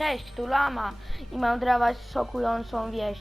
Cześć, tu Lama i mam dla was szokującą wieść.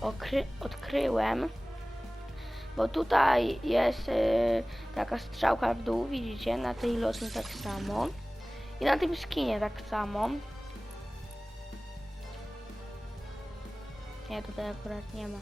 Okry odkryłem, bo tutaj jest y, taka strzałka w dół, widzicie, na tej lotni tak samo. I na tym skinie tak samo. Nie, tutaj akurat nie ma.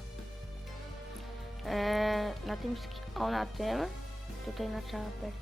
E, na tym o na tym, tutaj na czapce,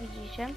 widzicie? No.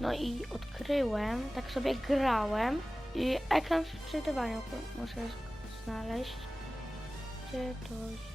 No i odkryłem, tak sobie grałem i ekran przeczytywania muszę znaleźć. Gdzie to jest?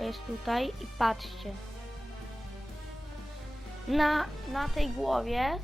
Jest tutaj i patrzcie. Na, na tej głowie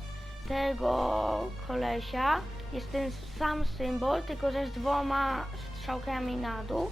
tego kolesia jest ten sam symbol, tylko że z dwoma strzałkami na dół.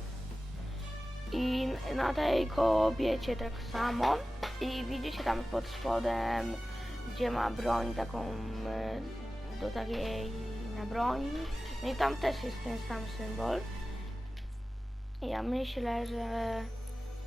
I na tej kobiecie tak samo. I widzicie tam pod spodem, gdzie ma broń taką e, do takiej na broni. No i tam też jest ten sam symbol. Ja myślę, że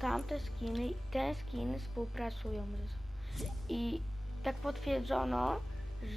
tamte skiny i ten skin współpracują ze sobą. I tak potwierdzono,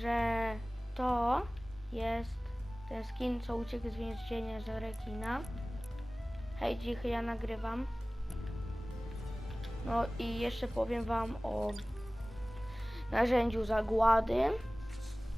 że to jest ten skin, co uciekł z więzienia z rekina. Hej dzichy, ja nagrywam. No i jeszcze powiem wam o narzędziu zagłady.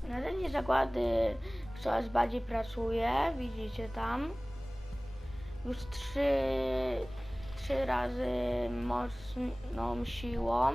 Narzędzie zagłady coraz bardziej pracuje, widzicie tam. Już trzy, trzy razy mocną siłą.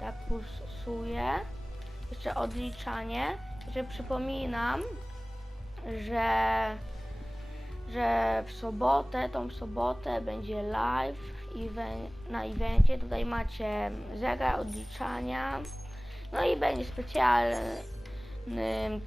Tak pulsuje. Jeszcze odliczanie. Jeszcze przypominam, że że w sobotę, tą sobotę będzie live na evencie. Tutaj macie zegar odliczania. No i będzie specjalny,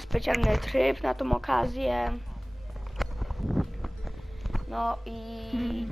specjalny tryb na tą okazję. No i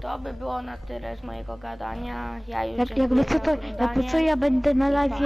to by było na tyle z mojego gadania. Ja już Jak, jakby co to, jakby co ja będę na live